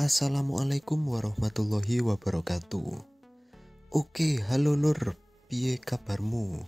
Assalamualaikum warahmatullahi wabarakatuh. Oke, halo Lur, piye kabarmu?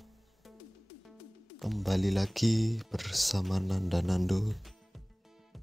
Kembali lagi bersama Nanda Nando.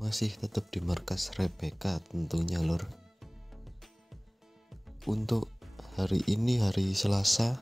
Masih tetap di markas Rebecca tentunya Lur. Untuk hari ini hari Selasa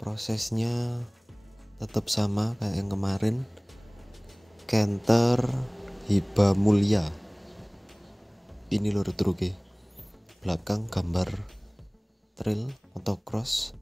prosesnya tetap sama kayak yang kemarin. Kenter Hiba Mulia ini lur truke belakang gambar trail motocross.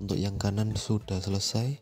Untuk yang kanan sudah selesai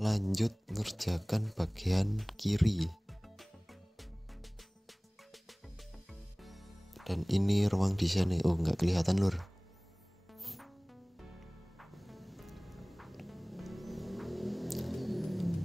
lanjut ngerjakan bagian kiri. Dan ini ruang desain oh nggak kelihatan lur.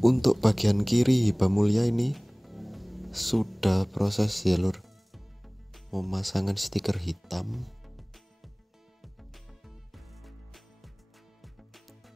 Untuk bagian kiri Hiba Mulia ini sudah proses jalur pemasangan stiker hitam.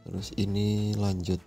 Terus ini lanjut.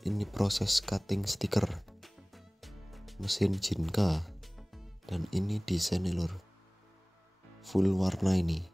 Ini proses cutting stiker mesin Jinka. Dan ini desain lur. Full warna ini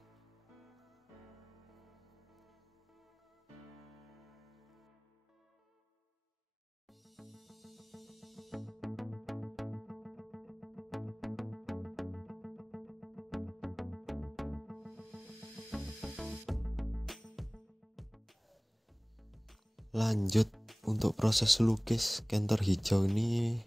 lanjut untuk proses lukis kenter hijau ini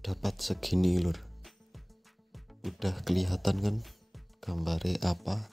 dapat segini lur. Udah kelihatan kan gambarnya apa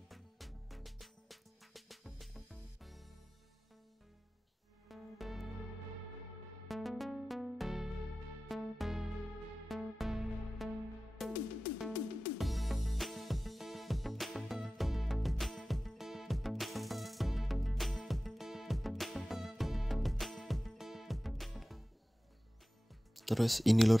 terus ini lur.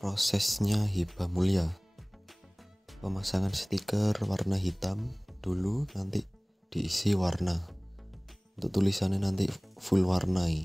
Prosesnya hiba mulia. Pemasangan stiker warna hitam dulu nanti diisi warna. Untuk tulisannya nanti full warnai.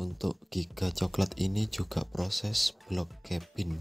Untuk giga coklat ini juga proses block cabin.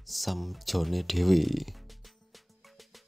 Sam jone dewi.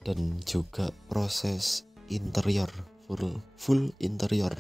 Dan juga proses interior full full interior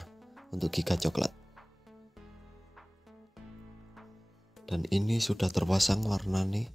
untuk giga coklat. Dan ini sudah terpasang warna nih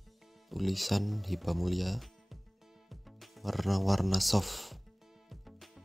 tulisan Hiba Mulia. Warna-warna soft.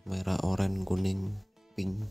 Merah oranye kuning pink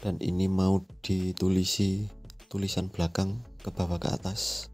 dan ini mau ditulisi tulisan belakang ke bawah ke atas.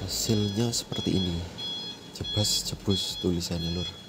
Hasilnya seperti ini. Jebas jebus tulisannya lur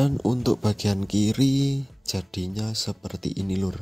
dan untuk bagian kiri jadinya seperti ini lur.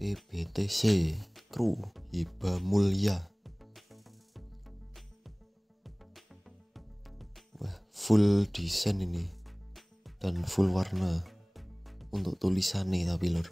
PBTC kru Hiba Mulia. Wah, full desain ini. Dan full warna. Untuk tulisannya tapi lur.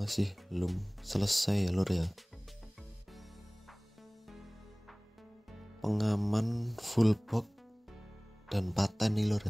Masih belum selesai ya lur ya. Pengaman full box dan paten nih lor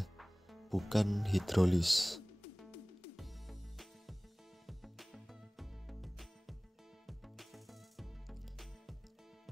bukan hidrolis.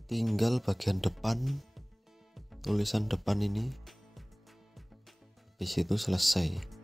Tinggal bagian depan tulisan depan ini habis itu selesai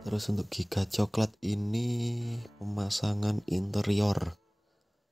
terus untuk giga coklat ini pemasangan interior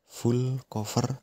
full cover.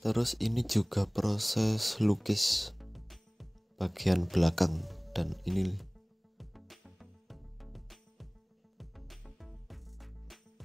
Terus ini juga proses lukis bagian belakang dan ini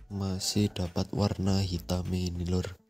masih dapat warna hitam ini lor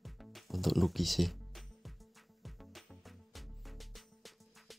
untuk lukisnya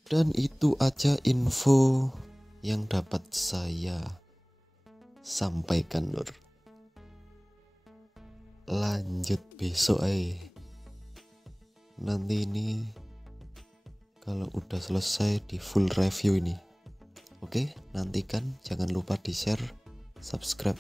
dan itu aja info yang dapat saya sampaikan lor lanjut besok eh. Nanti ini kalau udah selesai di full review ini. Oke nantikan. Jangan lupa di share subscribe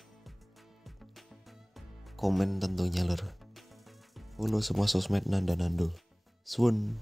komen tentunya lor follow semua sosmed Nanda Nando Swun